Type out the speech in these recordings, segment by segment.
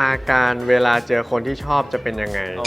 อาการเวลาเจอคนที่ชอบจะเป็นยังไง โอ้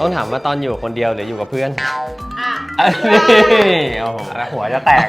ต้องถามว่าตอนอยู่คนเดียวหรืออยู่กับเพื่อนอะอันนี้โอ้โหหัวจะแตก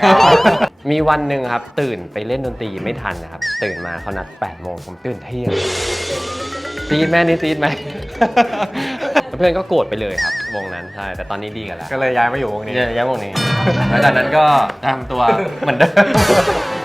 มีวันหนึ่งครับ ตื่นไปเล่นดนตรีไม่ทันนะครับ ตื่นมาเขานัด8โมงผมตื่นเที่ยงซีดแม่นี่ซีดไหม เพื่อนก็โกรธไปเลยครับ วงนั้นใช่แต่ตอนนี้ดีกันแล้วก็เลยย้ายมาอยู่วงนี้เนี่ยย้ายวงนี้แล้วจากนั้นก็ทำตัวเหมือนเดิม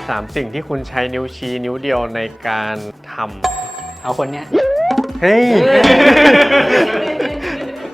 สามสิ่งที่คุณใช้นิ้วชี้นิ้วเดียวในการทเอาคนเนี้ยำ เฮ้ย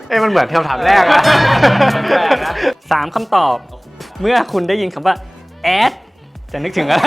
เอ้ยมันเหมือนคำถามแรกอะสามคำตอบ เมื่อคุณได้ยินคำว่าแอดจะนึกถึงอะไร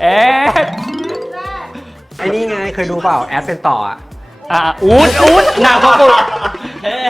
แอดไอ้นี่ไงเคยดูเปล่าแอดเป็นต่ออะอะอูดอูดหนักกว่ากู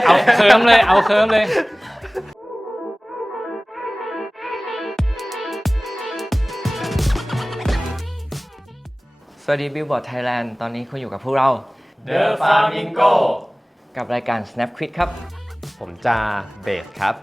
เอาเคิร์มเลยเอาเคิร์มเลย สวัสดีบิลบอร์ดไทยแลนด์ตอนนี้คุณอยู่กับพวกเรา The Flamingo กับรายการ Snap Quiz ครับ ผมจาเบสครับ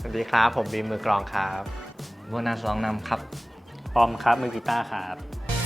สวัสดีครับ ผมบีมมือกลองครับโบนัสร้องนำครับ ปอมครับ มือกีตาร์ครับ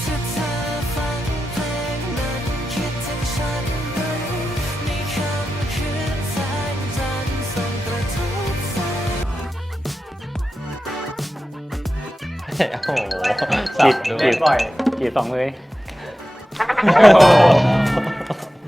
ถ้าเธอฟังเพลงนั้นคิดถึงฉันไหมในค่ำคืนแสงจันทร์ส่องกระทบแสงโอ้โหจีบสัจีบบบ่อยจีบสองมือ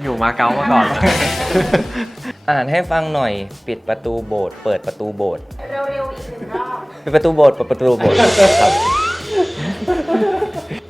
อยู่มาเก๊ามาก่อน อ่านให้ฟังหน่อย ปิดประตูโบสถ์เปิดประตูโบสถ์เร็วๆอีกหนึ่งรอบ ปิดประตูโบสถ์เปิดประตูโบสถ์ครับ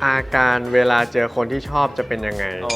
อาการเวลาเจอคนที่ชอบจะเป็นยังไงโอ้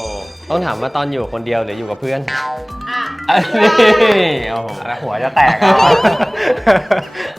ต้องถามว่าตอนอยู่คนเดียวหรืออยู่กับเพื่อนอะอันนี้โอ้โหหัวจะแตก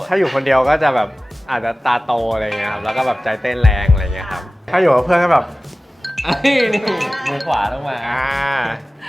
ถ้าอยู่คนเดียวก็จะแบบอาจจะตาโตอะไรเงี้ยครับ แล้วก็แบบใจเต้นแรงอะไรเงี้ยครับ ถ้าอยู่กับเพื่อนก็แบบ เอ้ยนี่มือขวาต้องมา อ่า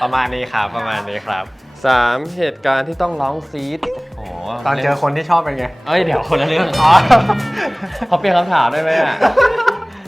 ประมาณนี้ครับ ประมาณนี้ครับ สามเหตุการณ์ที่ต้องร้องซีดโอ้โหตอนเจอคนที่ชอบเป็นไง เอ้ย เดี๋ยวคนละเรื่องอ๋อเขาเปลี่ยนคำถามได้ไหมอะ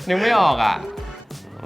นึกไม่ออกอะ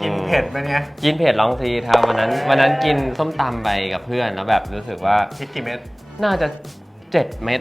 กินเผ็ดเป็นไง กินเผ็ดร้องซีดครับวันนั้น วันนั้นกินส้มตำไปกับเพื่อนแล้วแบบรู้สึกว่าพริกกี่เม็ด น่าจะ7เม็ด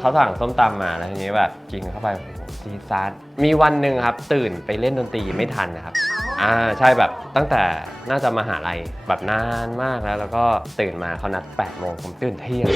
เขาสั่งส้มตำมาแล้วทีนี้แบบกินเข้าไปโอ้โหซีดซาดมีวันหนึ่งครับ ตื่นไปเล่นดนตรีไม่ทันนะครับ อ่าใช่แบบตั้งแต่น่าจะมหาลัยแบบนานมากแล้ว แล้วก็ตื่นมาเขานัด8โมงผมตื่นเที่ยง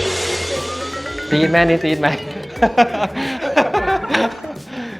ซีดแม่นี่ซีดไหม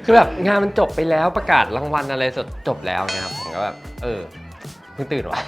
คือแบบงานมันจบไปแล้วประกาศรางวัลอะไรสดจบแล้วเนี่ยครับผมก็แบบเออเพิ่งตื่นว่ะ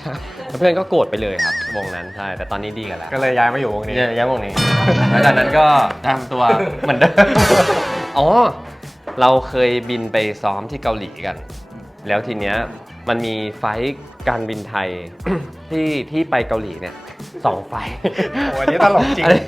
แล้วเพื่อนก็โกรธไปเลยครับ วงนั้นใช่แต่ตอนนี้ดีกันแล้วก็เลยย้ายมาอยู่วงนี้เนี่ยย้ายวงนี้แล้วจากนั้นก็ทำตัวเหมือนเดิมอ๋อเราเคยบินไปซ้อมที่เกาหลีกัน แล้วทีเนี้ยมันมีไฟล์การบินไทย ที่ที่ไปเกาหลีเนี่ยสองไฟล์โอ้โหอันนี้ตลกจริงอันนี้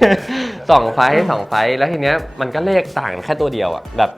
สองไฟล์สองไฟล์แล้วทีเนี้ยมันก็เลขต่างแค่ตัวเดียวอะแบบ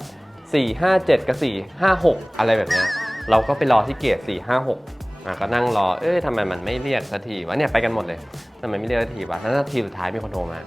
4 5 7 กับ 4 5 6 อะไรแบบเนี้ยเราก็ไปรอที่เกต4 5 6อะก็นั่งรอเอ้ยทำไมมันไม่เรียกสักทีวะเนี่ยไปกันหมดเลยทำไมไม่เรียกสักทีวะแล้วนาทีสุดท้ายมีคนโทรมา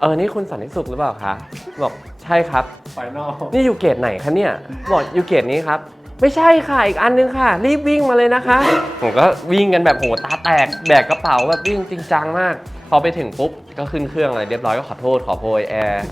เออนี่คุณสันติสุขหรือเปล่าคะบอกใช่ครับ ไฟนอล นี่อยู่เกตไหนคะเนี่ย บอกอยู่เกตนี้ครับ ไม่ใช่ค่ะ อีกอันนึงค่ะ รีบวิ่งมาเลยนะคะ ผมก็วิ่งกันแบบโหตาแตกแบกกระเป๋าแบบวิ่งจริงจังมาก พอไปถึงปุ๊บก็ขึ้นเครื่องอะไรเรียบร้อยก็ขอโทษขอโพยแอร์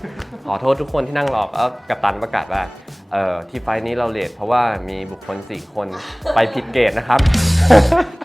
ขอโทษทุกคนที่นั่งรอก็กัปตันประกาศว่าเอ่อที่ไฟล์นี้เราเลทเพราะว่ามีบุคคล 4 คนไปผิดเกตนะครับ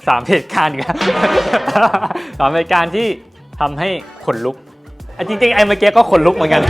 สามเหตุการณ์ครับ สามเหตุการณ์ที่ทำให้ขนลุกอะจริงๆ ไอ้เมื่อกี้ก็ขนลุกเหมือนกัน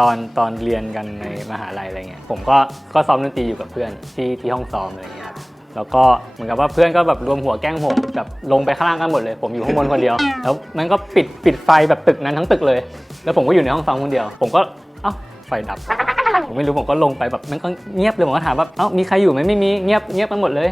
ตอนตอนเรียนกันในมหาลัยอะไรเงี้ยผมก็ก็ซ้อมดนตรีอยู่กับเพื่อนที่ที่ห้องซ้อมอะไรเงี้ยครับแล้วก็เหมือนกับว่าเพื่อนก็แบบรวมหัวแกล้งผมแบบลงไปข้างล่างกันหมดเลย ผมอยู่ข้างบนคนเดียว แล้วมันก็ปิดปิดไฟแบบตึกนั้นทั้งตึกเลย แล้วผมก็อยู่ในห้องซ้อมคนเดียว ผมก็เอ้าไฟดับ ผมไม่รู้ผมก็ลงไปแบบมันก็เงียบเลยผมก็ถามว่าเอ้ามีใครอยู่ไหมไม่มีเงียบเงียบไปหมดเลย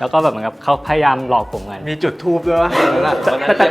แล้วก็แบบเหมือนกับเขาพยายามหลอกผมกันมีจุดทูบด้วยวะตอนนั้นอะแต่แต่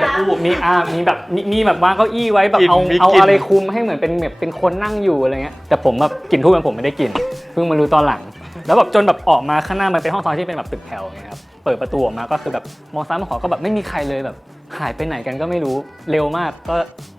มีอ่ามีแบบมีมีแบบวางเก้าอี้ไว้แบบกลิ่นเอามีเอากลิ่น อะไรคุมให้เหมือนเป็นแบบเป็นคนนั่งอยู่อะไรเงี้ยแต่ผมแบบกลิ่นทูบมันผมไม่ได้กลิ่นเพิ่งมารู้ตอนหลัง แล้วแบบจนแบบออกมาข้างหน้ามันเป็นห้องซ้อมที่เป็นแบบตึกแถวไงครับ เปิดประตูออกมาก็คือแบบมองซ้ายมองขวาก็แบบไม่มีใครเลยแบบหายไปไหนกันก็ไม่รู้เร็วมากก็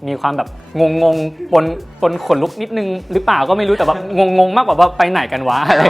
มีความแบบงงงๆปนปนขนลุกนิดนึงหรือเปล่าก็ไม่รู้แต่ว่างงงๆมากกว่าว่าไปไหนกันวะอะไร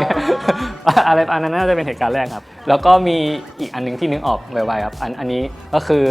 อะไรอันนั้นน่าจะเป็นเหตุการณ์แรกครับ แล้วก็มีอีกอันหนึงที่นึกออกไวๆครับอันอันนี้ก็คือ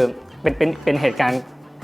เป็นเป็นเป็นเหตุการณ์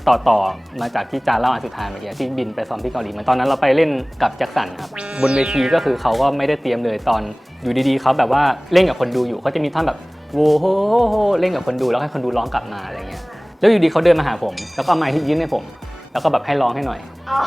ต่อต่อมาจากที่จาเล่าอันสุดท้ายเมื่อกี้ที่บินไปซ้อมที่เกาหลีเหมือนตอนนั้นเราไปเล่นกับแจ็คสันครับบนเวทีก็คือเขาก็ไม่ได้เตรียมเลยตอนอยู่ดีๆเขาแบบว่าเล่นกับคนดูอยู่เขาจะมีท่อนแบบ โว้โหโหโหเล่นกับคนดูแล้วให้คนดูร้องกลับมาอะไรเงี้ยแล้วอยู่ดีเขาเดินมาหาผม แล้วก็เอาไมค์ที่ยื่นให้ผม แล้วก็แบบให้ร้องให้หน่อยอ๋อ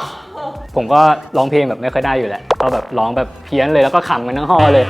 ผมก็ร้องเพลงแบบไม่ค่อยได้อยู่แหละก็แบบร้องแบบเพี้ยนเลยแล้วก็ขำกันทั้งฮอเลย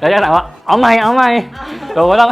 แล้วจะถามว่าเอาไหมเอาไหมเราก็ต้อง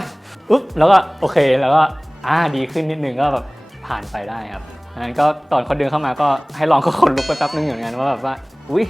อุ๊บแล้วก็โอเคแล้วก็อ่าดีขึ้นนิดนึงก็แบบผ่านไปได้ครับอันนั้นก็ตอนเขาเดินเข้ามาก็ให้ลองก็ขนลุกไปแป๊บนึงอยู่เหมือนกันว่าแบบว่าอุ้ย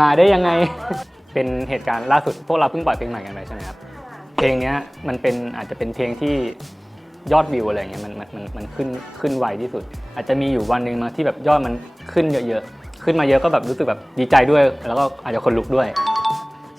มาได้ยังไง เป็นเหตุการณ์ล่าสุดพวกเราเพิ่งปล่อยเพลงใหม่กันไปใช่ไหมครับ เพลงเนี้ยมันเป็นอาจจะเป็นเพลงที่ยอดวิวอะไรเงี้ยมันมันมันมันขึ้นขึ้นไวที่สุด อาจจะมีอยู่วันหนึ่งมาที่แบบยอดมันขึ้นเยอะๆ ขึ้นมาเยอะก็แบบรู้สึกแบบดีใจด้วย แล้วก็อาจจะขนลุกด้วย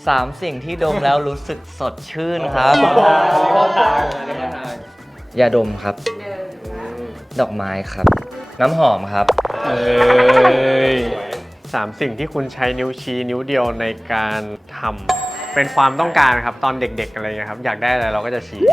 สามสิ่งที่ดมแล้วรู้สึกสดชื่นครับยาดมครับหนึ่งนะดอกไม้ครับ น้ำหอมครับเอ้ยสามสิ่งที่คุณใช้นิ้วชี้นิ้วเดียวในการทำ เป็นความต้องการครับตอนเด็กๆอะไรเงี้ยครับอยากได้อะไรเราก็จะชี้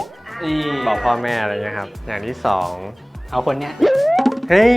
บอกพ่อแม่อะไรเงี้ยครับอย่างที่สองเอาคนเนี้ยเฮ้ย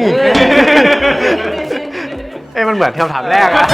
เอ้ยมันเหมือนคำถามแรกอะ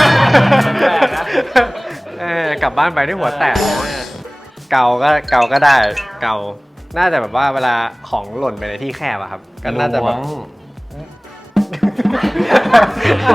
เออกลับบ้านไปที่หัวแตกเกาก็เกาก็ได้เกาน่าจะแบบว่าเวลาของหล่นไปในที่แคบอะครับ ก็น่าจะแบบ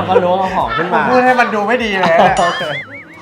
ก็รู้ว่าหอมขึ้นมาพูดให้มันดูไม่ดีเลย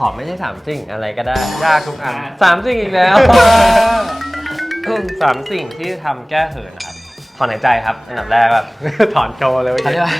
อะหอมไม่ใช่สามสิ่งอะไรก็ได้ ยากทุกอันสามสิ่งอีกแล้ว สามสิ่งที่ทำแก้เหินนะครับ ถอนหายใจครับ อันดับแรกแบบ ถอนโชว์เลยเมื่อเขากี้เรียกว่า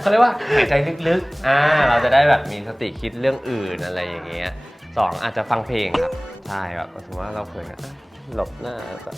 เขาเรียกว่าหายใจลึกๆ อ่า เราจะได้แบบมีสติคิดเรื่องอื่นอะไรอย่างเงี้ยสองอาจจะฟังเพลงครับ ใช่แบบสมมติว่าเราเผลออะหลบหน้าแบบ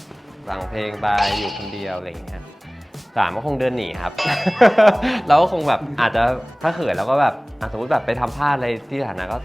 ฟังเพลงไปอยู่คนเดียวอะไรอย่างเงี้ย สามก็คงเดินหนีครับ เราก็คงแบบอาจจะถ้าเขินแล้วก็แบบอะสมมติแบบไปทำพลาดอะไรที่สถานะก็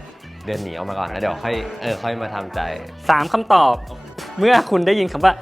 เดินหนีออกมาก่อนแล้วเดี๋ยวค่อยเออค่อยมาทำใจ สามคำตอบ เมื่อคุณได้ยินคำว่า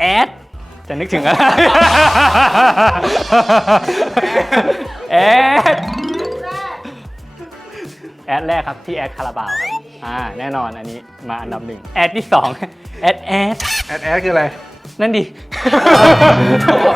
แอดจะนึกถึงอะไรแอดแรกแอดแรกครับพี่แอดคาราบาวครับอ่าแน่นอนอันนี้มาอันดับหนึ่งแอดที่สองแอดแอด แอดแอดคืออะไร นั่นดิ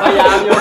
พยายามอยู่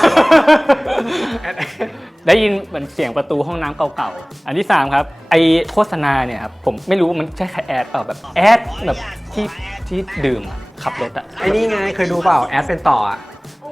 ได้ยินเหมือนเสียงประตูห้องน้ำเก่าๆ อันที่ 3 ครับ ไอโฆษณาเนี่ยครับผมไม่รู้มันใช่แค่แอดเปล่าแบบแอดแบบที่ที่ดื่มอะขับรถอะไอ้นี่ไงเคยดูเปล่าแอดเป็นต่ออะ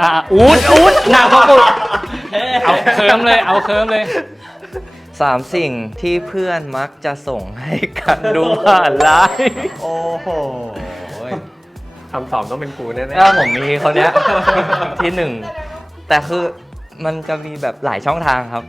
อ่าอูดอูดหนักกว่ากูเอาเคิร์มเลยเอาเคิร์มเลย สามสิ่งที่เพื่อนมักจะส่งให้กันดูผ่านไลน์ โอ้โห คำตอบต้องเป็นกูแน่ถ้าผมมีคนเนี้ย ที่หนึ่งแต่คือมันจะมีแบบหลายช่องทางครับ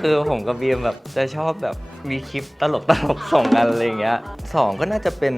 คือผมกับบีมแบบจะชอบแบบมีคลิปตลกตลกๆส่งกันอะไรเงี้ยสองก็น่าจะเป็น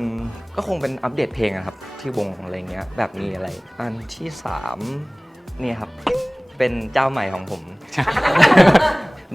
ก็คงเป็นอัปเดตเพลงอะครับ ที่วงอะไรเงี้ยแบบมีอะไร อันที่สามเนี่ยครับ เป็นเจ้าใหม่ของผม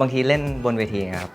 บางทีเล่นบนเวทีครับ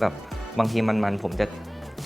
แบบบางทีมันมันๆผมจะ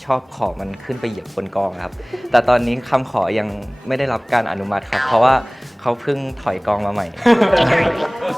ชอบขอมันขึ้นไปเหยียบบนกองครับ แต่ตอนนี้คำขอยังไม่ได้รับการอนุมัติครับ เพราะว่าเขาเพิ่งถอยกองมาใหม่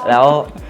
แล้ว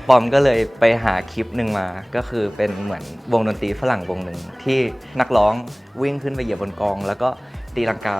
ปอมก็เลยไปหาคลิปหนึ่งมา ก็คือเป็นเหมือนวงดนตรีฝรั่งวงหนึ่งที่นักร้องวิ่งขึ้นไปเหยียบบนกอง แล้วก็ตีลังกา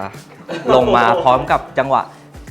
ลงมาพร้อมกับจังหวะ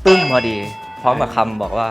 ตึ้งพอดี พร้อมกับคำบอกว่า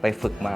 ไปฝึกมา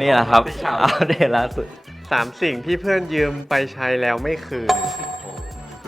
นี่แหละครับอัปเดตล่าสุดๆ สามสิ่งที่เพื่อนยืมไปใช้แล้วไม่คืน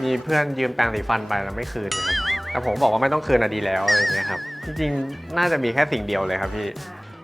มีเพื่อนยืมแปรงสีฟันไปแล้วไม่คืนครับแต่ผมบอกว่าไม่ต้องคืนอะดีแล้วอะไรอย่างเงี้ยครับ จริงๆ น่าจะมีแค่สิ่งเดียวเลยครับพี่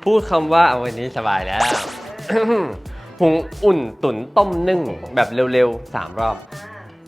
พูดคำว่าเอาวันนี้สบายแล้ว หุงอุ่นตุ๋นต้มนึ่งแบบเร็วๆสามรอบ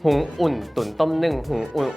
หุงอุ่นตุ๋นต้มนึ่งหุงอุ่น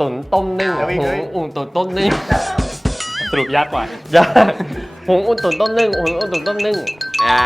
ตุ๋นต้มนึ่งเฮ้ยหุเฮ้งย อุ่นตุ๋นต้มนึ่ง สรุปยากกว่า ยากหุงอุ่นตุ๋นต้มนึ่งหุงอุ่นตุ๋นต้มนึ่งอ่า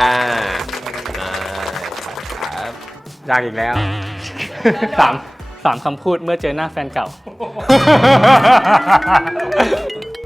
ได้ครับ ยากอีกแล้ว สามสามคำพูดเมื่อเจอหน้าแฟนเก่า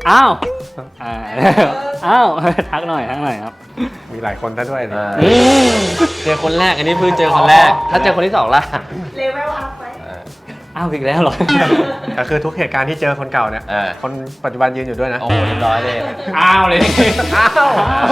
อ้าวอ่าอ้าว ทักหน่อยทักหน่อยครับ มีหลายคนซะด้วยเนี่ยอ่าเจอคนแรกอันนี้เพิ่งเจอคนแรก ถ้าเจอคนที่สองล่ะเลเวลอัพไหมอ้าวอีกแล้วเหรอก็คือทุกเหตุการณ์ที่เจอคนเก่าเนี่ย เออคนปัจจุบันยืนอยู่ด้วยนะ โอ้โหเรียบร้อยเลยอ้าวเลย อ้าวอ้าว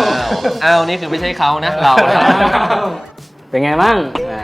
อ้าวนี่คือไม่ใช่เขานะเรานะเป็นไงบ้าง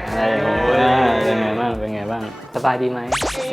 อ่าอะไรอย่างเงี้ยอ่าเป็นไงบ้าง เป็นไงบ้าง สบายดีไหม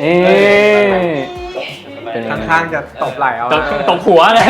เอ๊ะเป็นไข้างๆจะตบไหล่เอาตนะบตบหัวเลย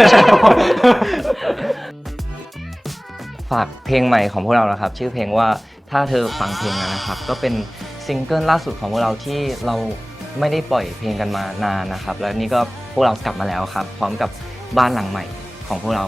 ฝากเพลงใหม่ของพวกเรานะครับ ชื่อเพลงว่าถ้าเธอฟังเพลงนั้นนะครับ ก็เป็นซิงเกิลล่าสุดของพวกเราที่เราไม่ได้ปล่อยเพลงกันมานานนะครับ แล้วนี่ก็พวกเรากลับมาแล้วครับ พร้อมกับบ้านหลังใหม่ของพวกเรา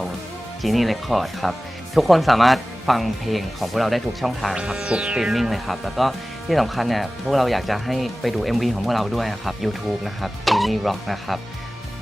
Genie Record ครับ ทุกคนสามารถ ฟังเพลงของพวกเราได้ทุกช่องทางครับทุกสตรีมมิ่งเลยครับ แล้วก็ที่สำคัญเนี่ยพวกเราอยากจะให้ไปดู MV ของพวกเราด้วยนะครับ YouTube นะครับ Genie Rock นะครับ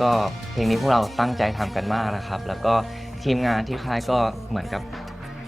ก็เพลงนี้พวกเราตั้งใจทำกันมากนะครับ แล้วก็ทีมงานที่ค่ายก็เหมือนกับ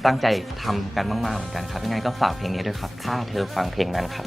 ตั้งใจทำกันมากๆเหมือนกันครับยังไงก็ฝากเพลงนี้ด้วยครับถ้าเธอฟังเพลงนั้นครับ